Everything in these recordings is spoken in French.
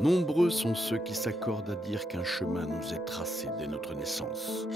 Nombreux sont ceux qui s'accordent à dire qu'un chemin nous est tracé dès notre naissance.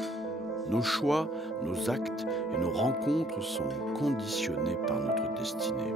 Nos choix, nos actes et nos rencontres sont conditionnés par notre destinée.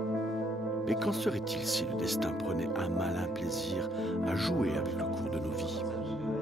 Mais qu'en serait-il si le destin prenait un malin plaisir à jouer avec le cours de nos vies?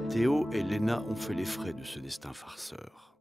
Théo et Léna ont fait les frais de ce destin farceur.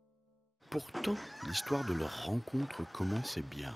Pourtant, l'histoire de leur rencontre commençait bien.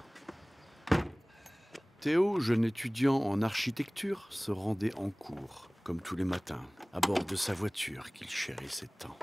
Théo, jeune étudiant en architecture, se rendait en cours, comme tous les matins, à bord de sa voiture qu'il chérissait tant.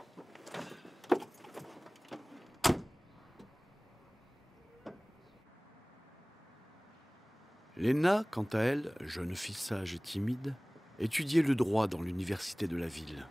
Léna, quant à elle, jeune fille sage et timide, étudiait le droit dans l'université de la ville.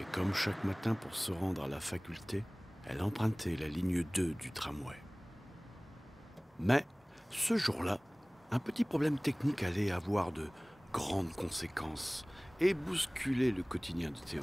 Et comme chaque matin pour se rendre à la faculté, elle empruntait la ligne 2 du tramway. Mais ce jour-là, un petit problème technique allait avoir de grandes conséquences et bousculer le quotidien de Théo.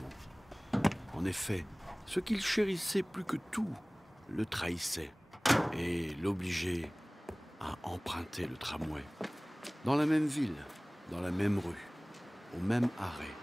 En effet, ce qu'il chérissait plus que tout le trahissait et l'obligeait à emprunter le tramway. Dans la même ville, dans la même rue, au même arrêt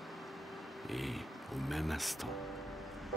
et au même instant.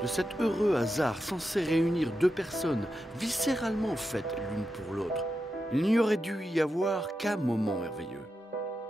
De cet heureux hasard censé réunir deux personnes viscéralement faites l'une pour l'autre, il n'y aurait dû y avoir qu'un moment merveilleux.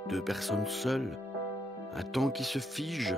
Deux personnes seules, un temps qui se fige,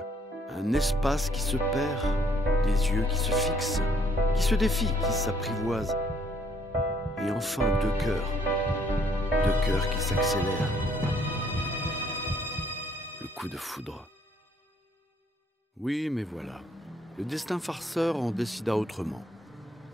un espace qui se perd, des yeux qui se fixent, qui se défient, qui s'apprivoisent, et enfin deux cœurs, deux cœurs qui s'accélèrent. Le coup de foudre. Oui, mais voilà. Le destin farceur en décida autrement.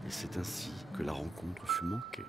Et c'est ainsi que la rencontre fut manquée.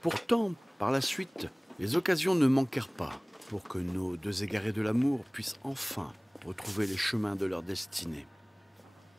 Pourtant, par la suite, les occasions ne manquèrent pas pour que nos deux égarés de l'amour puissent enfin retrouver les chemins de leur destinée.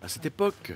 À cette époque,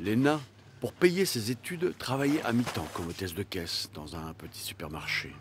Léna, pour payer ses études, travaillait à mi-temps comme hôtesse de caisse dans un petit supermarché.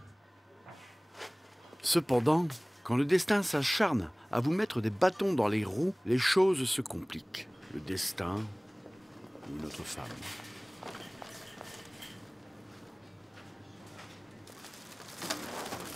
Cependant, quand le destin s'acharne à vous mettre des bâtons dans les roues, les choses se compliquent. Le destin ou notre femme.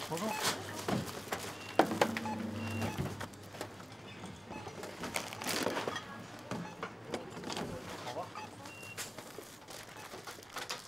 Bonjour.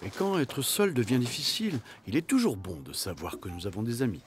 Et quand être seul devient difficile, il est toujours bon de savoir que nous avons des amis.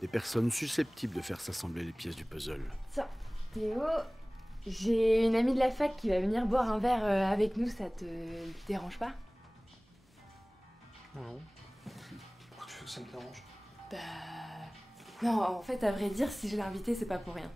Des personnes susceptibles de faire s'assembler les pièces du puzzle. Tiens, Théo, j'ai une amie de la fac qui va venir boire un verre euh, avec nous, ça te dérange pas? Non. Pourquoi tu veux que ça me dérange? Bah. Non, en fait, à vrai dire, si je l'ai invitée, c'est pas pour rien.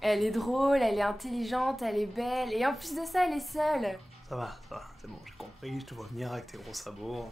Elle est drôle, elle est intelligente, elle est belle, et en plus de ça, elle est seule. Ça va, ça va, c'est bon, j'ai compris, je te vois venir avec tes gros sabots.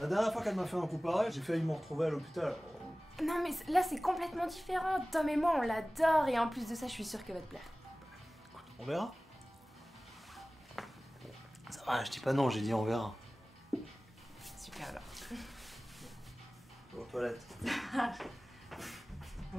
La dernière fois qu'elle m'a fait un coup pareil, j'ai failli me retrouver à l'hôpital. Non, mais là, c'est complètement différent. Tom et moi, on l'adore, et en plus de ça, je suis sûre qu'elle va te plaire. Écoute, on verra. Ça va, je dis pas non, j'ai dit on verra. Super alors. Aux toilettes.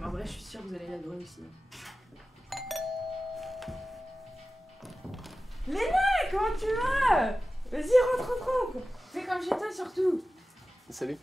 En vrai, je suis sûre que vous allez l'adorer aussi. Léna, comment tu vas? Vas-y, rentre, rentre, rentre. Fais comme chez toi surtout. Salut.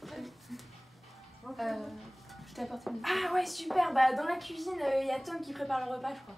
Euh, je t'ai apporté une... Ah ouais, super. Bah, dans la cuisine, il y a Tom qui prépare le repas, je crois.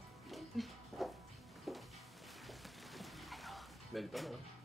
Mais elle est pas mal. hein.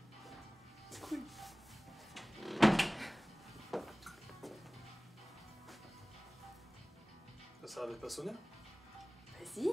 Ça avait pas sonné Bah si.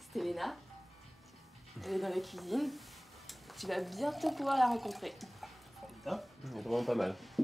C'était Léna. Elle est dans la cuisine. Tu vas bientôt pouvoir la rencontrer. Formidable. C'est vraiment pas mal. Ah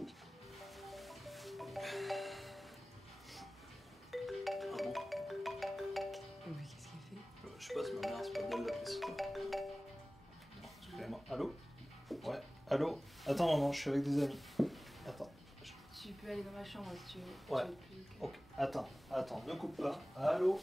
bon? Oui, qu'est-ce qu'elle fait? Euh, Je sais pas, c'est ma mère, c'est pas d'elle la précision. Excusez-moi. Allô? Ouais. Allô? Attends, non, non, je suis avec des amis. Attends. Tu peux aller dans ma chambre si tu veux. Ouais. Tu veux plus vite que- Ok. Attends, attends, ne coupe pas. Allô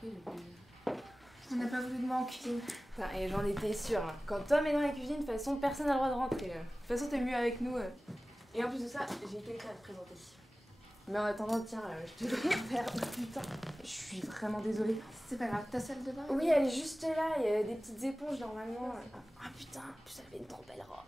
plus- On n'a pas voulu de moi en cuisine. Putain, et j'en étais sûre. hein. Quand Tom est dans la cuisine, de toute façon, personne n'a le droit de rentrer. euh. De toute façon, t'es mieux avec nous. euh. Et en plus de ça, j'ai quelqu'un à te présenter. Mais en attendant, tiens, euh, je te verre. Oh, putain, je suis vraiment désolée. C'est pas grave, ta salle de bain Oui, elle est juste là. Il y a des petites éponges normalement. Ah putain, en plus, elle avait une trop belle robe.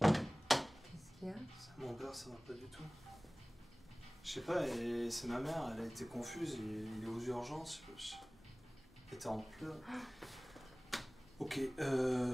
Qu'est-ce qu'il y a? Mon père, ça va pas du tout. Je sais pas, et c'est ma mère, elle a été confuse, et il est aux urgences. Elle était en pleurs. Ok, euh,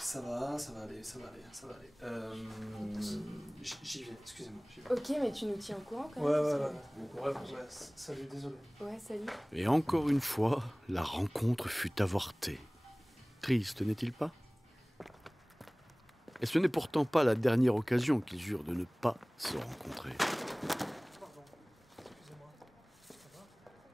ça va, ça va aller, ça va aller, ça va aller. Euh, j'y vais, excusez-moi. Ok, mais tu nous tiens au courant quand même Ouais, ouais, ouais. ouais, ouais salut, désolé. Ouais, salut. Et encore une fois, la rencontre fut avortée. Triste, n'est-il pas? Et ce n'est pourtant pas la dernière occasion qu'ils eurent de ne pas se rencontrer.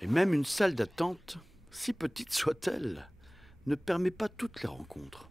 Et même une salle d'attente, si petite soit-elle, ne permet pas toutes les rencontres.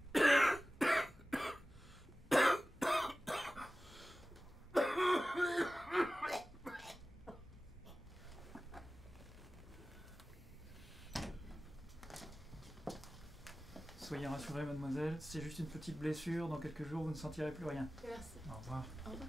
Soyez rassurée, mademoiselle, c'est juste une petite blessure. Dans quelques jours, vous ne sentirez plus rien. Merci. Au revoir. Au revoir.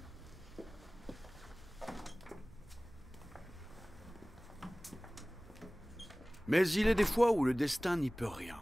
Mais il est des fois où le destin n'y peut rien.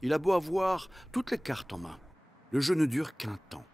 Il a beau avoir toutes les cartes en main. Le jeu ne dure qu'un temps.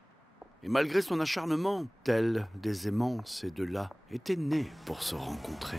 Et malgré son acharnement, tel des aimants, ces deux-là étaient nés pour se rencontrer.